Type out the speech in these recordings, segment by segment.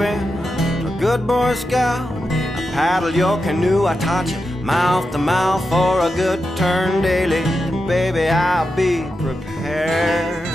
been a good Boy Scout. I paddle your canoe, I taught you mouth to mouth for a good turn daily. Baby, I'll be prepared.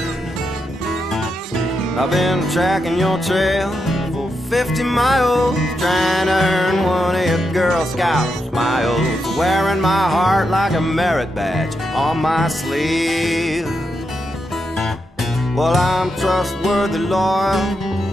I've been tracking your trail for 50 miles, trying to earn one of your Girl Scout smiles, wearing my heart like a merit badge on my sleeve. Well, I'm trustworthy, loyal,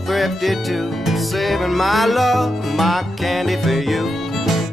thrifty too, saving my love, my candy for you.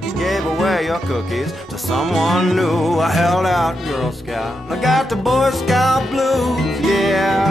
You gave away your cookies to someone new. I held out Girl Scout. I got the Boy Scout blues, yeah.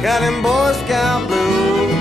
Got them Boy Scout blues.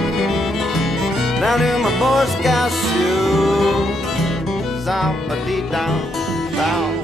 Down in my Boy Scout shoes. A deep down, down.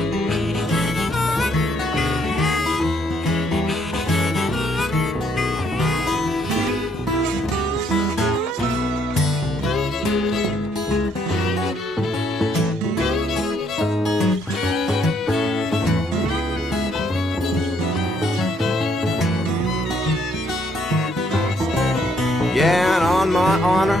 My honor,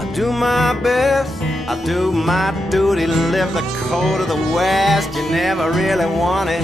I do my best. I do my duty, live the code of the West. You never really wanted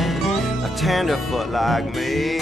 a tenderfoot like me.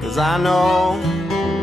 Cause I know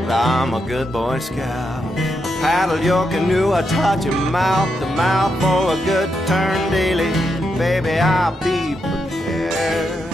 that I'm a good Boy Scout. I paddle your canoe, I taught you mouth to mouth for a good turn daily. Baby, I'll be prepared.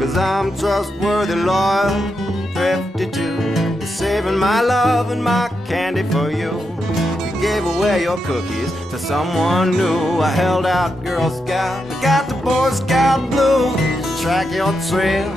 Cause I'm trustworthy, loyal, thrifty too. Saving my love and my candy for you. You gave away your cookies to someone new. I held out Girl Scout. I got the Boy Scout blues. Track your trail.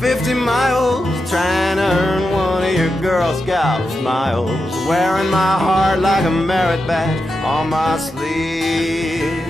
50 miles trying to earn one of your Girl Scout smiles. Wearing my heart like a merit badge on my sleeve.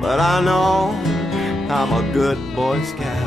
But I know I'm a good Boy Scout.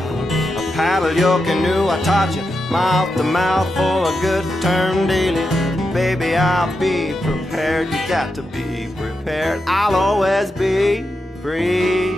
Paddle your canoe, I taught you mouth to mouth for a good turn daily. Baby, I'll be prepared. You got to be prepared. I'll always be prepared.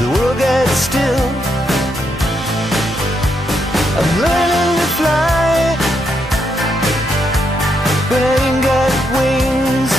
the world gets still. I'm learning to fly, but I ain't got wings.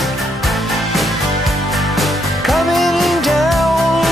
Coming down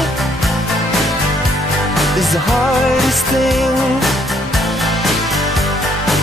is the hardest thing.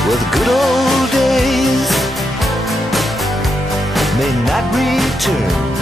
Well, the good old days may not return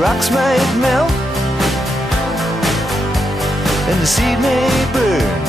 rocks might melt and the seed may burn.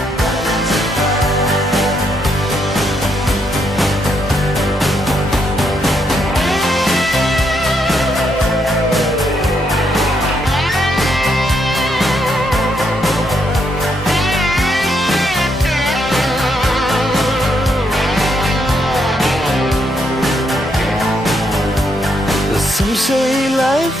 Say life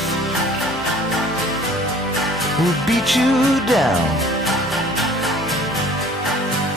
will beat you down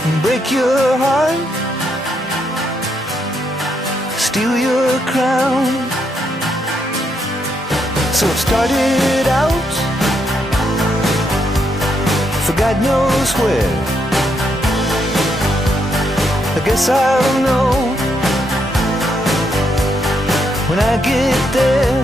and break your heart, steal your crown. So I've started out, for God knows where. I guess I'll know when I get there.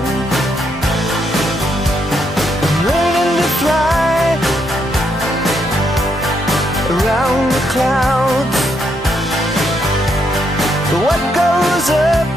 I'm learning to fly around the clouds. But what goes up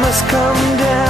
must come down.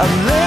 I'm